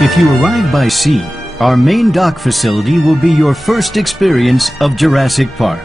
If you arrive by sea, our main dock facility will be your first experience of Jurassic Park.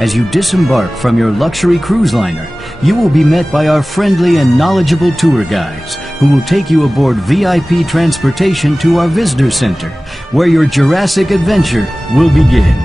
As you disembark from your luxury cruise liner, you will be met by our friendly and knowledgeable tour guides who will take you aboard VIP transportation to our visitor center, where your Jurassic adventure will begin.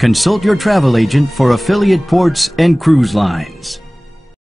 Consult your travel agent for affiliate ports and cruise lines.